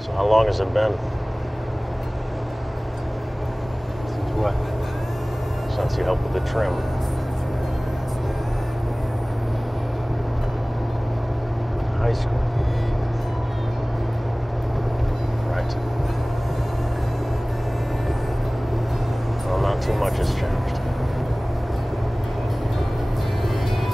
So how long has it been Since What? since you helped with the trim? High school. Right. Well, not too much has changed.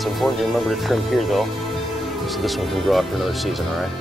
It's important to remember to trim here, though, so this one can grow out for another season, all right?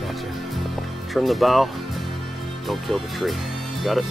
Gotcha. Trim the bough, don't kill the tree. Got it?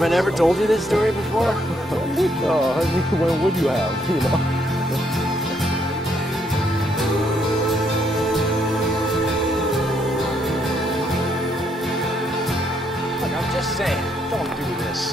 Have I never told you this story before? No, oh, I mean, when would you have, you know? Look, I'm just saying, don't do this.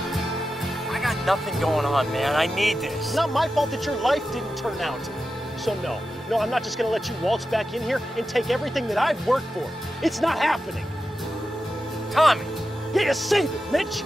I got nothing going on, man. I need this. It's not my fault that your life didn't turn out. So no, no, I'm not just gonna let you waltz back in here and take everything that I've worked for. It's not happening. Tommy, Yeah, you save it, Mitch.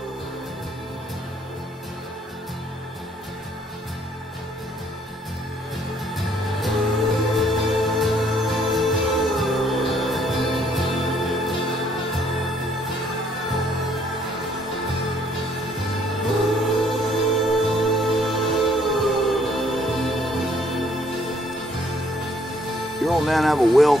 your old man have a will?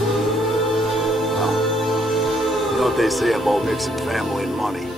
Well, you know what they say about mixing family and money.